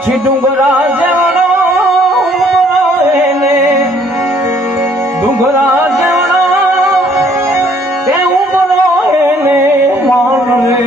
પછી ડુંગરા જેવડો એને. ડુંગરા જેવડો તે ઉમરો એને માનવે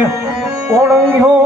ઓળંગ્યો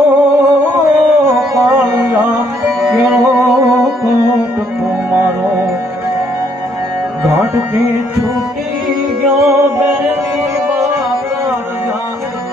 ઘાટથી છૂટી ગયો બાપરા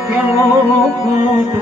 કેળો કોટ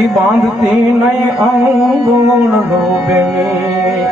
એ બાંધતી નહીં અંગોણ લોબેની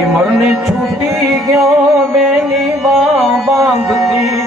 એ મરને છૂટી ગયો બેની બા બાંધતી,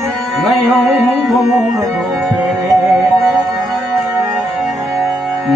નહીં અંગોણ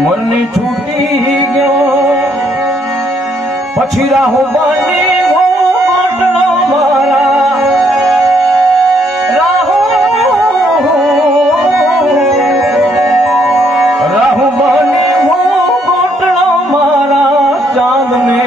મરને છૂટી ગયો, પછી રાહુ બાની બની હું ગોટડો મારા ચાંદને,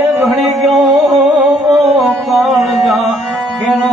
એ ઘણી ગયો કાળજા કેનો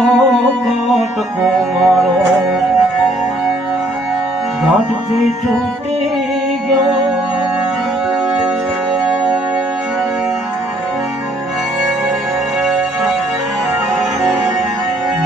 કોટ કુમારો ઘાટથી છૂટી ગયો.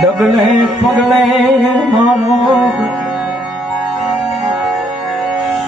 ડગલે પગલે મારો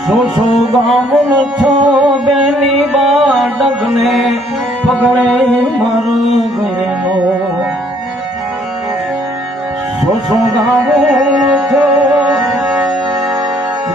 સો સો ગામન છો બેની બા ડગલે પગલે મારો ગયેલો સો સો ગામન છો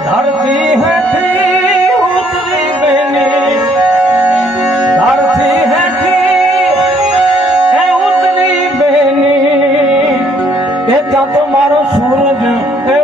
ધરતી હેઠી ઉતરી બેની ધરતી હેઠી એ ઉતરી બેની એ ત્યાં તો મારો સૂરજ એ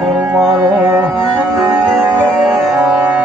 કોટ મારો.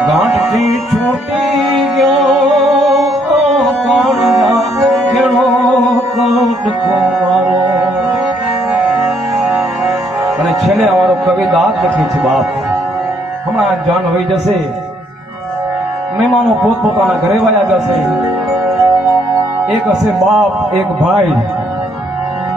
ગાંઠથી છૂટી ગયો કાળજા કેનો કોટ મારો. અને છેલ્લે અમારો કવિ દાંત લખી છે બાપ. હમણાં જાન હોઈ જશે. મહેમાનો પોતપોતાના ઘરે વાયા જશે. એક હશે બાપ, એક ભાઈ.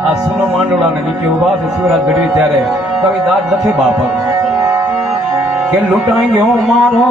આ સુનો માંડોળાને નીચે ઊભા છે. સુરત ગઢવી ત્યારે કવિ દાદ લખે બાપક. કે લૂંટાયો મારો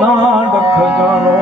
લાડ ખજાનો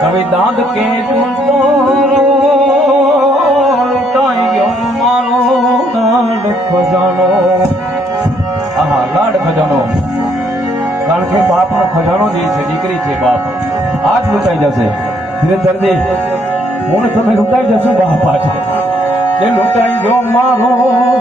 કવિ દાદ કે મારો લાડ ખજાનો. આહા, લાડ ખજાનો. કારણ કે બાપનો ખજાનો જે છે, દીકરી છે બાપ. આજ લૂંટાઈ જશે. ધીરે ધરજી. હું તમે લૂંટાઈ જશો બાપ આજે જે લૂંટાઈ ગયો મારો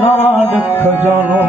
રાજ ખજાનો.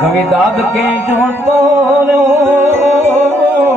કવિ દાદ કે જોતો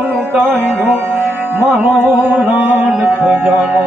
લૂંટાઈ ગયો મારો રાજ ખજાનો.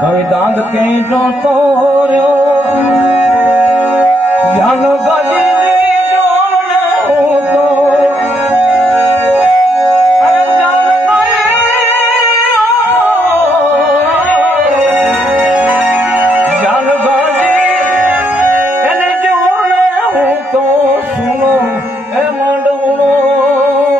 કવિ દાદ કે જોતો રહ્યો